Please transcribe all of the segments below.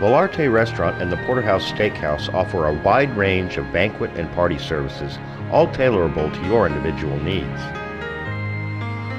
Belle Arti Restaurant and the Porterhouse Steakhouse offer a wide range of banquet and party services, all tailorable to your individual needs.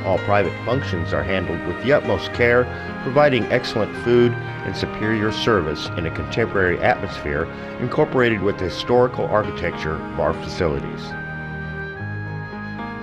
All private functions are handled with the utmost care, providing excellent food and superior service in a contemporary atmosphere incorporated with the historical architecture of our facilities.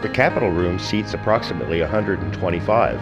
The Capitol Room seats approximately 125.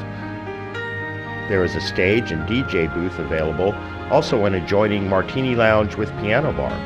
There is a stage and DJ booth available, also an adjoining Martini Lounge with piano bar.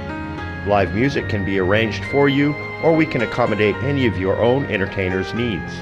Live music can be arranged for you, or we can accommodate any of your own entertainer's needs.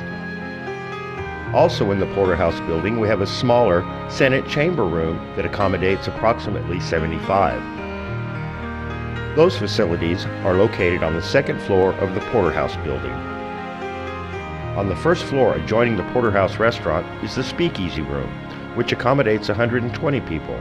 Also in the Porterhouse building, we have a smaller Senate chamber room that accommodates approximately 75. Those facilities are located on the second floor of the Porterhouse building. On the first floor adjoining the Porterhouse restaurant is the Speakeasy Room, which accommodates 120 people.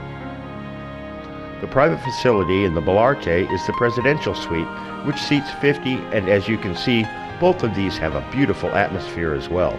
The private facility in the Belle Arti is the Presidential Suite, which seats 50, and as you can see, both of these have a beautiful atmosphere as well.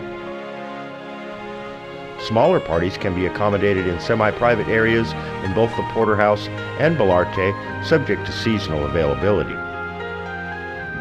Smaller parties can be accommodated in semi-private areas in both the Porterhouse and Belle Arti, subject to seasonal availability.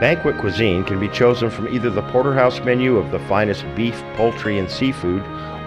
Banquet cuisine can be chosen from either the Porterhouse menu of the finest beef, poultry, and seafood,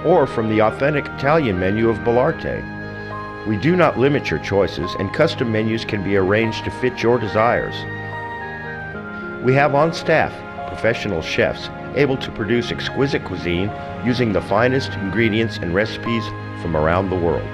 or from the authentic Italian menu of Belle Arti. We do not limit your choices, and custom menus can be arranged to fit your desires. We have on staff professional chefs able to produce exquisite cuisine using the finest ingredients and recipes from around the world.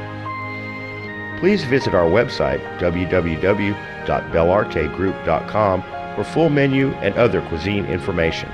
Please visit our website, www.belleartigroup.com, for full menu and other cuisine information.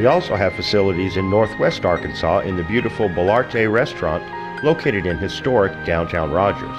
We also have facilities in northwest Arkansas in the beautiful Belle Arti restaurant located in historic downtown Rogers.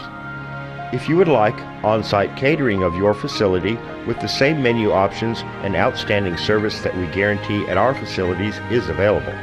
If you would like on-site catering of your facility with the same menu options and outstanding service that we guarantee at our facilities is available.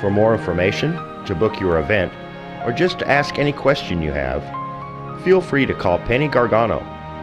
For more information, to book your event, or just to ask any question you have, feel free to call Penny Gargano,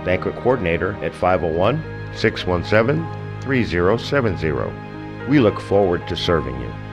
Banquet Coordinator at 501 617 3070. We look forward to serving you.